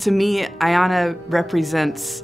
To me, Ayana represents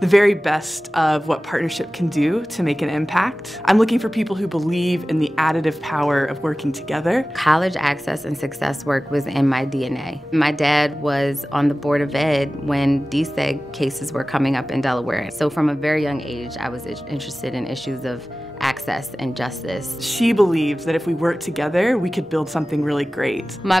the very best of what partnership can do to make an impact. I'm looking for people who believe in the additive power of working together. College access and success work was in my DNA. My dad was on the Board of Ed when deseg cases were coming up in Delaware. So from a very young age, I was interested in issues of access and justice. She believes that if we work together, we could build something really great. My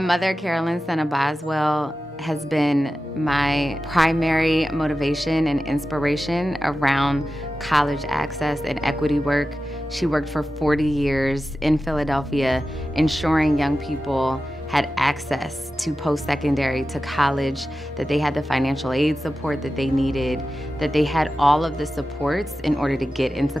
mother, Carolyn Senna Boswell, has been my primary motivation and inspiration around college access and equity work. She worked for 40 years in Philadelphia, ensuring young people had access to post secondary, to college, that they had the financial aid support that they needed, that they had all of the supports in order to get into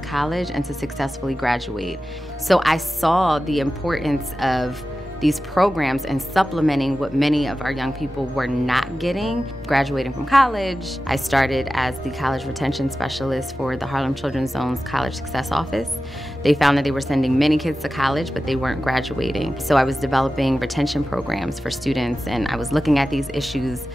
college and to successfully graduate. So I saw the importance of these programs and supplementing what many of our young people were not getting. Graduating from college, I started as the college retention specialist for the Harlem Children's Zone's College Success Office. They found that they were sending many kids to college, but they weren't graduating. So I was developing retention programs for students, and I was looking at these issues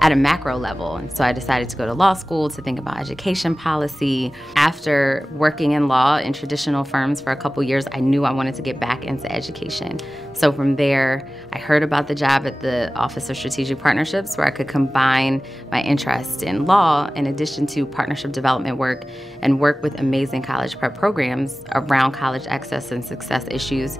at a macro level. And so I decided to go to law school to think about education policy. After working in law in traditional firms for a couple years, I knew I wanted to get back into education. So from there, I heard about the job at the Office of Strategic Partnerships where I could combine my interest in law in addition to partnership development work and work with amazing college prep programs around college access and success issues.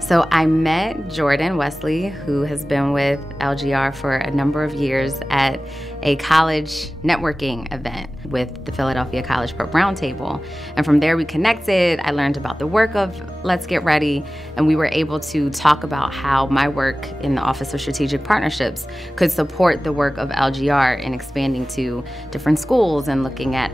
So I met Jordan Wesley, who has been with LGR for a number of years at a college networking event with the Philadelphia College Prep Roundtable. And from there we connected. I learned about the work of Let's Get Ready, and we were able to talk about how my work in the Office of Strategic Partnerships could support the work of LGR in expanding to different schools and looking at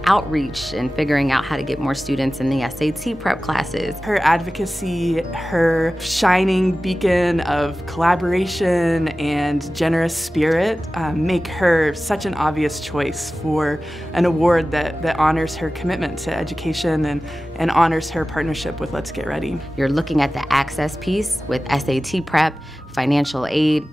outreach and figuring out how to get more students in the SAT prep classes. Her advocacy, her shining beacon of collaboration and generous spirit um, make her such an obvious choice for an award that, that honors her commitment to education and, and honors her partnership with Let's Get Ready. You're looking at the access piece with SAT prep, financial aid,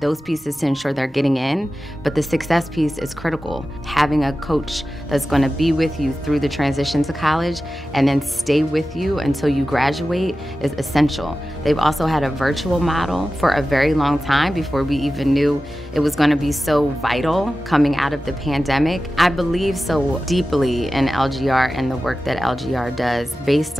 those pieces to ensure they're getting in. But the success piece is critical. Having a coach that's going to be with you through the transition to college and then stay with you until you graduate is essential. They've also had a virtual model for a very long time before we even knew it was going to be so vital coming out of the pandemic. I believe so deeply in LGR and the work that LGR does based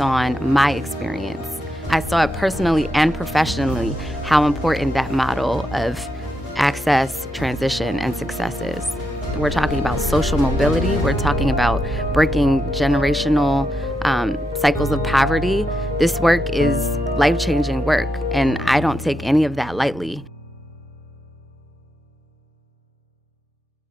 on my experience. I saw it personally and professionally how important that model of access, transition, and success is. We're talking about social mobility, we're talking about breaking generational um, cycles of poverty. This work is life changing work, and I don't take any of that lightly.